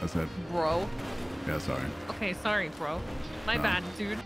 That's it. Bro. Yeah, sorry. Okay, sorry, bro. My No. bad, dude. Okay.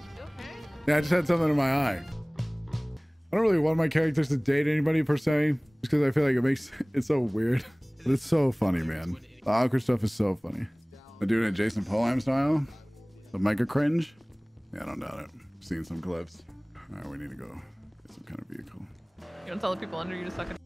Yeah, I just had something in my eye. I don't really want my characters to date anybody per se, just because I feel like it makes it so weird. But it's so funny, man. The awkward stuff is so funny. I'm doing it Jason Poheim style. The mega cringe. Yeah, I don't doubt it. I've seen some clips. All right, we need to go get some kind of vehicle. You don't tell the people under you to suck it.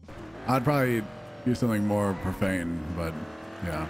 I'd probably use something more profane, but yeah.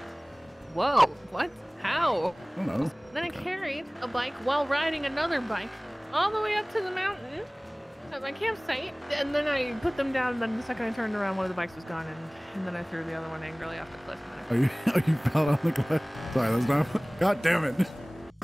Whoa. What? How? I don't know. Then I carried a bike while riding another bike all the way up to the mountain at my campsite. And then I put them down. And then the second I turned around, one of the bikes was gone. And, and then I threw the other one angrily off the cliff. And then Oh, you, oh, you fell down the cliff. Sorry, that's not. God damn it.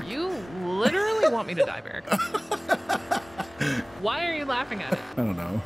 You literally want me to die, Beric. Why are you laughing at it? I don't know.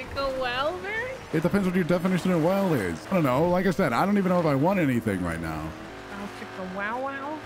Did it go well, Beric? It depends what your definition of well is. I don't know. Like I said, I don't even know if I want anything right now. Oh, chicka wow wow.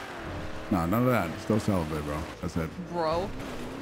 No, none of that. Still celibate, bro. That's it. Bro.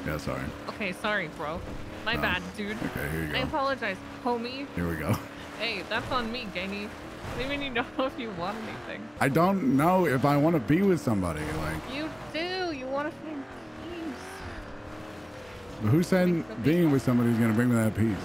Yeah, sorry. Okay, sorry, bro. My No. bad, dude. Okay, here you go. I apologize, homie. Here we go. Hey, that's on me, gangy. I don't even know if you want anything. I don't know if I want to be with somebody. Like, You do. You want to find peace. who said being with somebody is going to bring me that peace?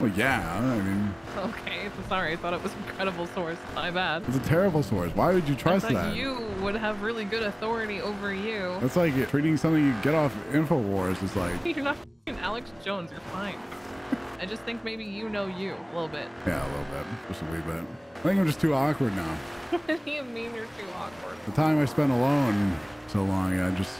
Well, yeah. I mean, Okay, so sorry. I thought it was a credible source. My bad. it's a terrible source. Why would you trust that? you would have really good authority over you. That's like treating something you get off InfoWars is like, You're not f***ing Alex Jones. You're fine. I just think maybe you know you a little bit. yeah, a little bit. Just a wee bit. I think I'm just too awkward now. what do you mean you're too awkward? The time I spent alone so long, I just,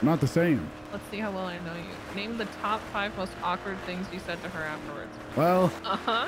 not the same. Let's see how well I know you. Name the top five most awkward things you said to her afterwards. Well, Uh-huh.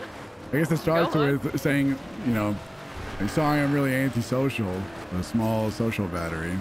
I guess it starts with saying, you know, I'm sorry I'm really antisocial, a small social battery.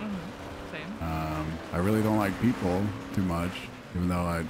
Mm-hmm. Same. Um, I really don't like people too much, even though I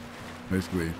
basically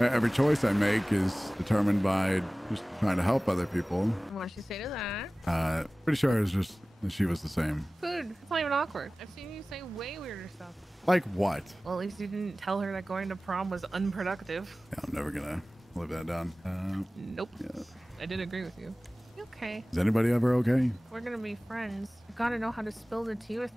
every choice I make is determined by just trying to help other people. What'd she say to that? Uh, pretty sure it was just that she was the same. Food. It's not even awkward. I've seen you say way weirder stuff. Like what? Well, at least you didn't tell her that going to prom was unproductive. Yeah, I'm never gonna live that down. Uh, Nope. yeah. I did agree with you. Okay. Is anybody ever okay? We're gonna be friends. You gotta know how to spill the tea with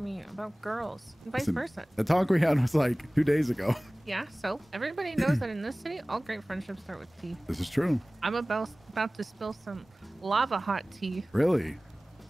me about girls, and vice Listen, versa. The talk we had was like two days ago. Yeah. So everybody knows that in this city, all great friendships start with tea. This is true. I'm about about to spill some lava hot tea, Really?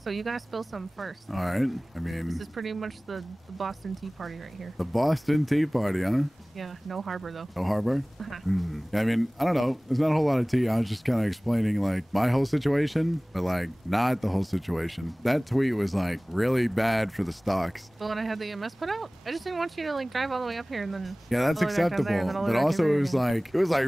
So you gotta spill some first. All right. I mean, This is pretty much the, the Boston Tea Party right here. the Boston Tea Party, huh? Yeah, no harbor though. No harbor? Hmm. I mean, I don't know. There's not a whole lot of tea. I was just kind of explaining like my whole situation, but like not the whole situation. That tweet was like really bad for the stocks. The one I had the EMS put out. I just didn't want you to like drive all the way up here and then. Yeah, that's all the way back down acceptable. there and then all the But also, it was like it was like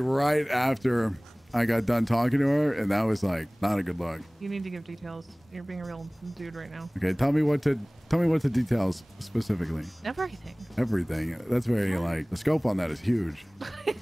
right after I got done talking to her, and that was like not a good look. You need to give details. You're being a real dude right now. Okay, tell me what to tell me what the details specifically. Everything. Everything. That's very like the scope on that is huge.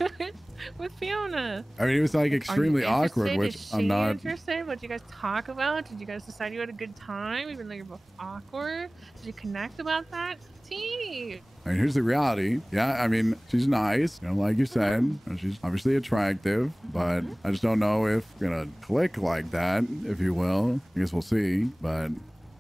With Fiona. I mean, it was like extremely awkward, which Is I'm she not. interested? What did you guys talk about? Did you guys decide you had a good time, even though you're both awkward? Did you connect about that? Tea. I mean, here's the reality. Yeah, I mean, she's nice, you know, like you said. and She's obviously attractive, but mm-hmm. I just don't know if we're gonna click like that, if you will. I guess we'll see, but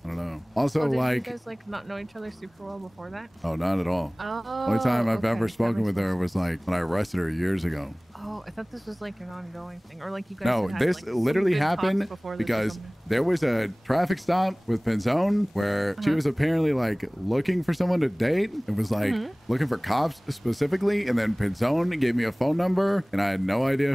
I don't know. Also, oh, did like, you guys like not know each other super well before that? oh, not at all. Oh. Only time oh, I've okay, ever spoken with her was like when I arrested her years ago. Oh, I thought this was like an ongoing thing, or like you guys. No, had this like, literally happened before because there was a traffic stop with Penzone where she Uh-huh. was apparently like looking for someone to date. It was like Mhm. looking for cops specifically, and then Penzone gave me a phone number, and I had no idea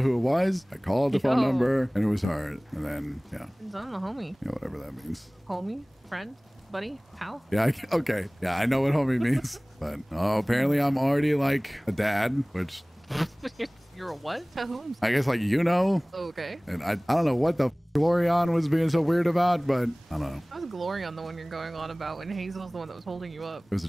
who it was. I called the phone number, and it was her. And then yeah, on the homie, know whatever that means. homie, friend, buddy, pal. Yeah, I, okay, yeah, I know what homie means, but oh, apparently I'm already like a dad, which You're a what? To whom? I guess like you know, Okay. and I I don't know what the f- Glorion was being so weird about, but I don't know. How's Glory on the one you're going on about when Hazel's the one that was holding you up? It was a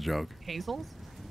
joke. Hazel's?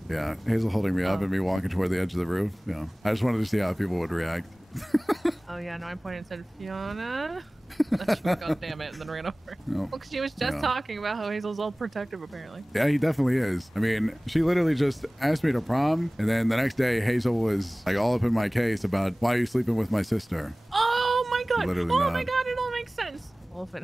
Yeah, Hazel holding me up Oh. and me walking toward the edge of the roof. Yeah, I just wanted to see how people would react. Oh yeah, no, I pointed and said Fiona. God damn it, and then ran over. No. Well, she was just talking about how Hazel's all protective, apparently. Yeah, he definitely is. I mean, she literally just asked me to prom, and then the next day, Hazel was like all up in my case about why are you sleeping with my sister. Oh my god! Literally oh not. my god! It all makes sense. Well, if it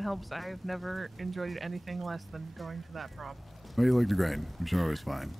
helps, I've never enjoyed anything less than going to that prom. Well, you looked great. I'm sure it was fine.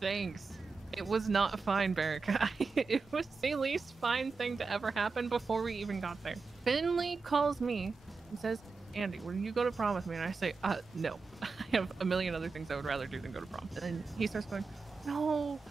Thanks. It was not fine, Beric. it was the least fine thing to ever happen before we even got there. Finley calls me and says, Andy, will you go to prom with me? And I say, uh, no. I have a million other things I would rather do than go to prom. And he starts going, no,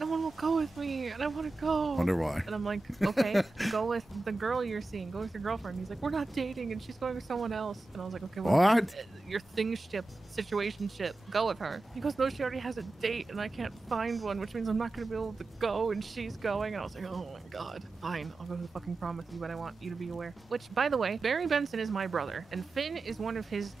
no, one will go with me, and I want to go. Wonder why. And I'm like, okay, go with the girl you're seeing. Go with your girlfriend. He's like, we're not dating, and she's going with someone else. And I was like, okay, well, What? uh, your thing ship, situation ship, go with her. He goes, no, she already has a date, and I can't find one, which means I'm not gonna be able to go, and she's going. And I was like, oh my god, fine, I'll go to the fucking prom with you, but I want you to be aware. Which, by the way, Barry Benson is my brother, and Finn is one of his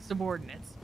subordinates.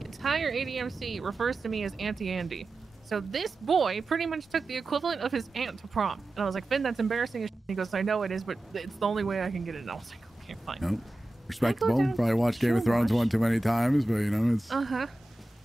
Entire ADMC refers to me as Auntie Andy. So this boy pretty much took the equivalent of his aunt to prom. And I was like, Finn, that's embarrassing as. He goes, I know it is, but it's the only way I can get it. And I was like, okay, fine. No. Respectable. Probably watched Game of Thrones one too many times, but you know, it's. Uh huh.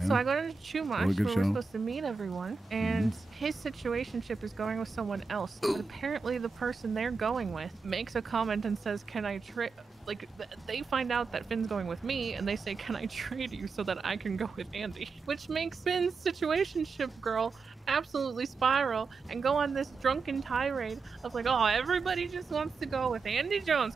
So I go to Chumash where show. we're supposed to meet everyone, and his situationship is going with someone else. But apparently, the person they're going with makes a comment and says, "Can I trade?" Like th- they find out that Finn's going with me, and they say, "Can I trade you so that I can go with Andy?" Which makes Finn's situationship girl absolutely spiral and go on this drunken tirade of like, "Oh, everybody just wants to go with Andy Jones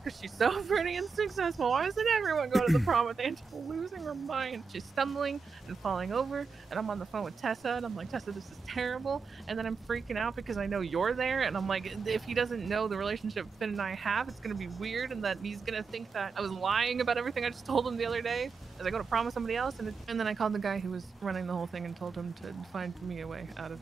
because she's so pretty and successful. Why doesn't everyone go to the prom with Andy?" Losing her mind. She's stumbling and falling over and I'm on the phone with Tessa and I'm like Tessa this is terrible and then I'm freaking out because I know you're there and I'm like if he doesn't know the relationship Finn and I have it's gonna be weird and that he's gonna think that I was lying about everything I just told him the other day as I go to prom with somebody else and, it, and then I called the guy who was running the whole thing and told him to find me a way out of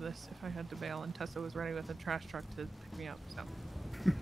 this if I had to bail and Tessa was ready with a trash truck to pick me up so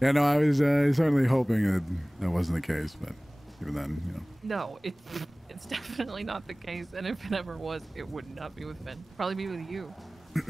Yeah, no, I was uh, certainly hoping that that wasn't the case, but even then, you know. no it's it's definitely not the case and if it ever was it would not be with Finn probably be with you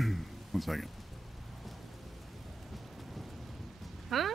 One second. huh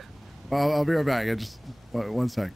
I'll, I'll be right back. I just one one sec.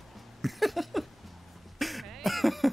okay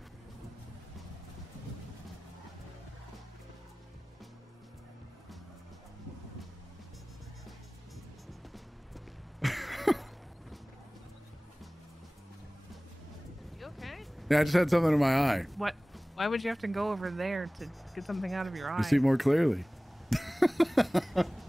You okay? Yeah, I just had something in my eye. What? Why would you have to go over there to get something out of your eye? You see more clearly.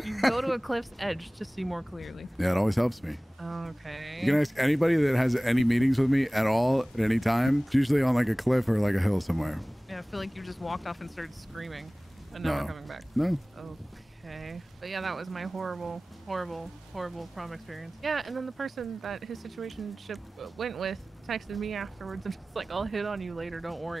You go to a cliff's edge to see more clearly. Yeah, it always helps me. Okay. You can ask anybody that has any meetings with me at all at any time. It's usually on like a cliff or like a hill somewhere. yeah, I feel like you just walked off and started screaming, and now No. we're coming back. No. Okay. But yeah, that was my horrible, horrible, horrible prom experience. Yeah, and then the person that his situation ship uh, went with texted me afterwards and just like, I'll hit on you later, don't worry.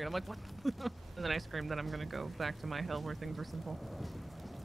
And I'm like, what? and then I screamed that I'm gonna go back to my hell where things were simple.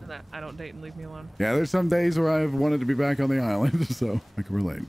That I don't date and leave me alone. Yeah, there's some days where I've wanted to be back on the island, so I can relate.